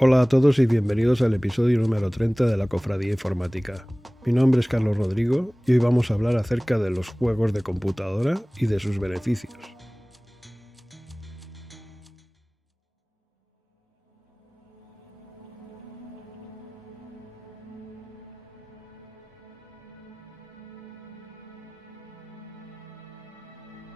Hola a todos y bienvenidos al episodio número 30 de la Cofradía Informática. Mi nombre es Carlos Rodrigo y hoy vamos a hablar acerca de los juegos de computadora y de sus beneficios.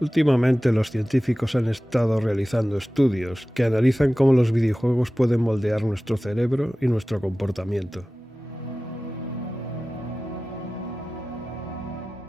Últimamente los científicos han estado realizando estudios que analizan cómo los videojuegos pueden moldear nuestro cerebro y nuestro comportamiento.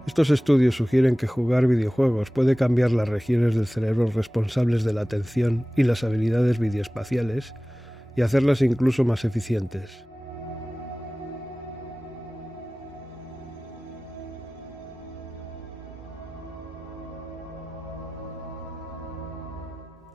Estos estudios sugieren que jugar videojuegos puede cambiar las regiones del cerebro responsables de la atención y las habilidades videoespaciales y hacerlas incluso más eficientes.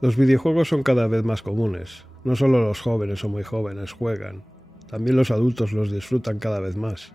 Los videojuegos son cada vez más comunes. No solo los jóvenes o muy jóvenes juegan, también los adultos los disfrutan cada vez más.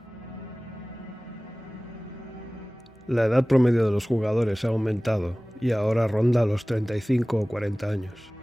La edad promedio de los jugadores ha aumentado y ahora ronda los 35 o 40 años.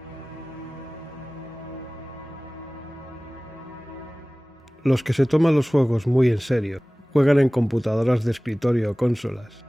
Los que se toman los juegos muy en serio juegan en computadoras de escritorio o consolas,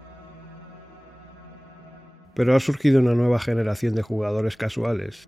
pero ha surgido una nueva generación de jugadores casuales,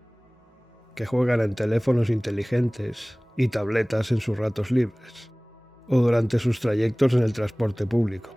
que juegan en teléfonos inteligentes y tabletas en sus ratos libres, o durante sus trayectos en el transporte público.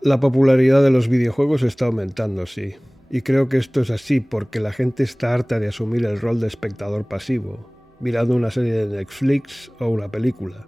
La popularidad de los videojuegos está aumentando, sí, y creo que esto es así porque la gente está harta de asumir el rol de espectador pasivo, mirando una serie de Netflix o una película,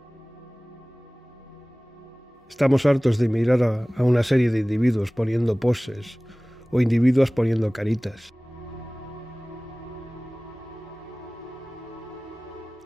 Estamos hartos de mirar a, una serie de individuos poniendo poses o individuos poniendo caritas.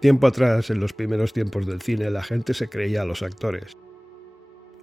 Tiempo atrás, en los primeros tiempos del cine, la gente se creía a los actores.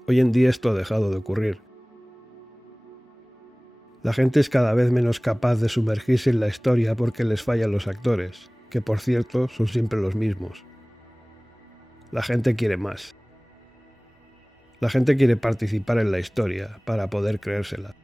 Hoy en día esto ha dejado de ocurrir. La gente es cada vez menos capaz de sumergirse en la historia porque les fallan los actores, que por cierto son siempre los mismos. La gente quiere más. La gente quiere participar en la historia para poder creérsela,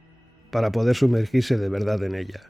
para poder sumergirse de verdad en ella.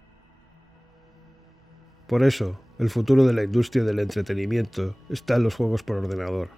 Por eso, el futuro de la industria del entretenimiento está en los juegos por ordenador.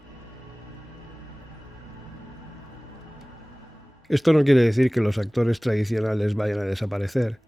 Esto no quiere decir que los actores tradicionales vayan a desaparecer,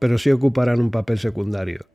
pero sí ocuparán un papel secundario.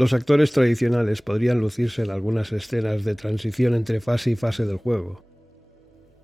Los actores tradicionales podrían lucirse en algunas escenas de transición entre fase y fase del juego.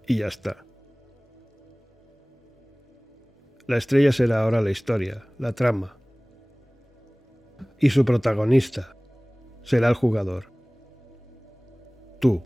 Y ya está. La estrella será ahora la historia, la trama. Y su protagonista será el jugador. Tú.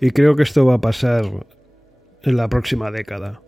Y creo que esto va a pasar en la próxima década.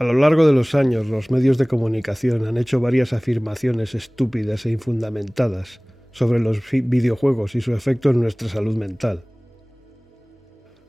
A lo largo de los años, los medios de comunicación han hecho varias afirmaciones estúpidas e infundamentadas sobre los videojuegos y su efecto en nuestra salud mental.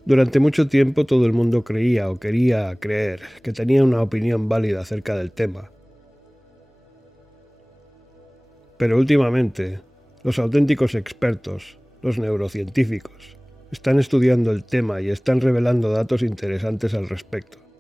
Durante mucho tiempo todo el mundo creía o quería creer que tenía una opinión válida acerca del tema. Pero últimamente, los auténticos expertos, los neurocientíficos, están estudiando el tema y están revelando datos interesantes al respecto.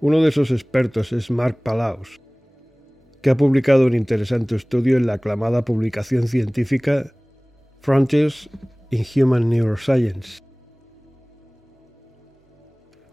Uno de esos expertos es Mark Palaus, que ha publicado un interesante estudio en la aclamada publicación científica Frontiers in Human Neuroscience.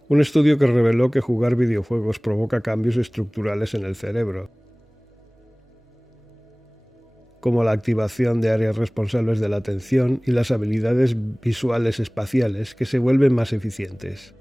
Un estudio que reveló que jugar videojuegos provoca cambios estructurales en el cerebro, como la activación de áreas responsables de la atención y las habilidades visuales espaciales que se vuelven más eficientes.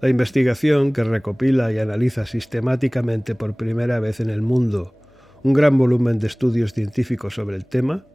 La investigación, que recopila y analiza sistemáticamente por primera vez en el mundo un gran volumen de estudios científicos sobre el tema,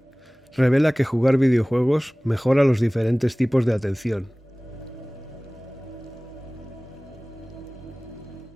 revela que jugar videojuegos mejora los diferentes tipos de atención.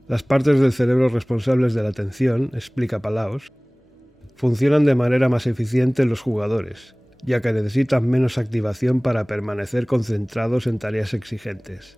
Las partes del cerebro responsables de la atención, explica Palaos, funcionan de manera más eficiente en los jugadores, ya que necesitan menos activación para permanecer concentrados en tareas exigentes.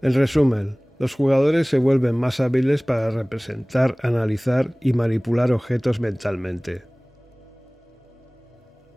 En resumen, los jugadores se vuelven más hábiles para representar, analizar y manipular objetos mentalmente.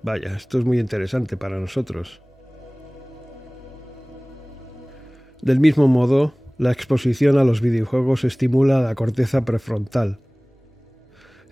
Vaya, esto es muy interesante para nosotros. Del mismo modo, la exposición a los videojuegos estimula la corteza prefrontal,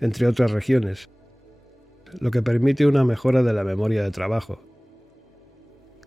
entre otras regiones, lo que permite una mejora de la memoria de trabajo,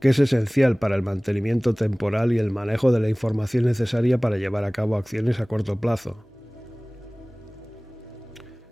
que es esencial para el mantenimiento temporal y el manejo de la información necesaria para llevar a cabo acciones a corto plazo.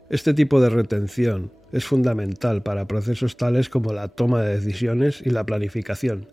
Este tipo de retención es fundamental para procesos tales como la toma de decisiones y la planificación,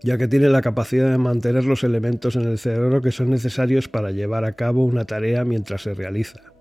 ya que tiene la capacidad de mantener los elementos en el cerebro que son necesarios para llevar a cabo una tarea mientras se realiza.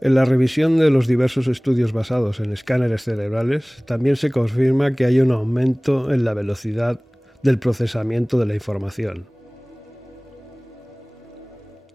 En la revisión de los diversos estudios basados en escáneres cerebrales, también se confirma que hay un aumento en la velocidad del procesamiento de la información.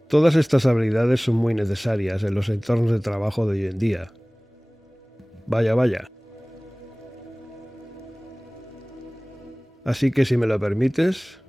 Todas estas habilidades son muy necesarias en los entornos de trabajo de hoy en día. Vaya, vaya. Así que si me lo permites,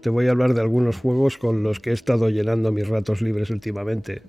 te voy a hablar de algunos juegos con los que he estado llenando mis ratos libres últimamente.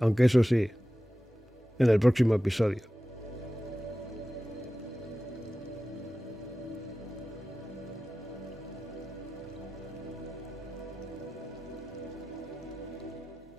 Aunque eso sí, en el próximo episodio.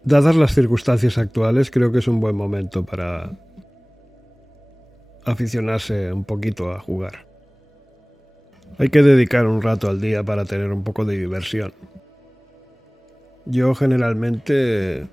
Dadas las circunstancias actuales, creo que es un buen momento para aficionarse un poquito a jugar. Hay que dedicar un rato al día para tener un poco de diversión. Yo generalmente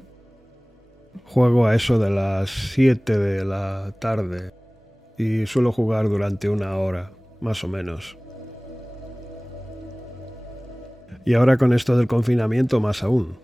juego a eso de las 7 de la tarde y suelo jugar durante una hora, más o menos. Y ahora con esto del confinamiento más aún.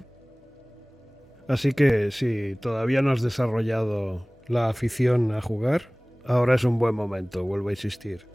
Así que si todavía no has desarrollado la afición a jugar, ahora es un buen momento, vuelvo a insistir.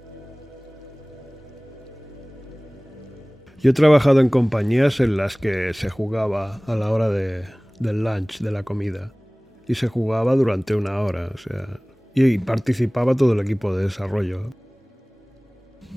Yo he trabajado en compañías en las que se jugaba a la hora de, del lunch, de la comida, y se jugaba durante una hora, o sea, y participaba todo el equipo de desarrollo.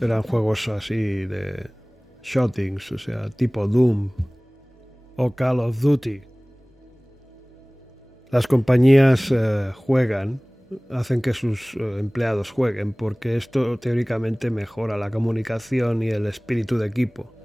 Eran juegos así de shootings, o sea, tipo Doom o Call of Duty. Las compañías eh, juegan, hacen que sus eh, empleados jueguen, porque esto teóricamente mejora la comunicación y el espíritu de equipo.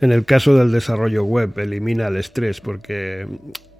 En el caso del desarrollo web, elimina el estrés, porque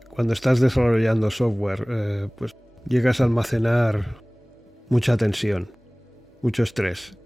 cuando estás desarrollando software, eh, pues llegas a almacenar mucha tensión, mucho estrés.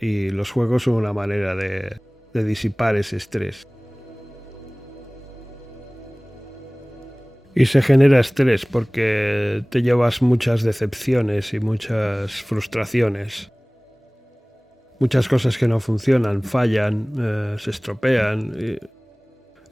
Y los juegos son una manera de disipar ese estrés. Y se genera estrés porque te llevas muchas decepciones y muchas frustraciones. Muchas cosas que no funcionan, fallan, eh, se estropean.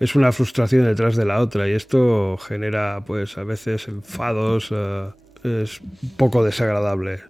es una frustración detrás de la otra y esto genera pues a veces enfados, eh, es poco desagradable.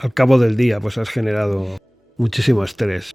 Al cabo del día pues has generado muchísimo estrés.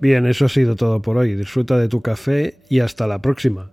Bien, eso ha sido todo por hoy. Disfruta de tu café y hasta la próxima.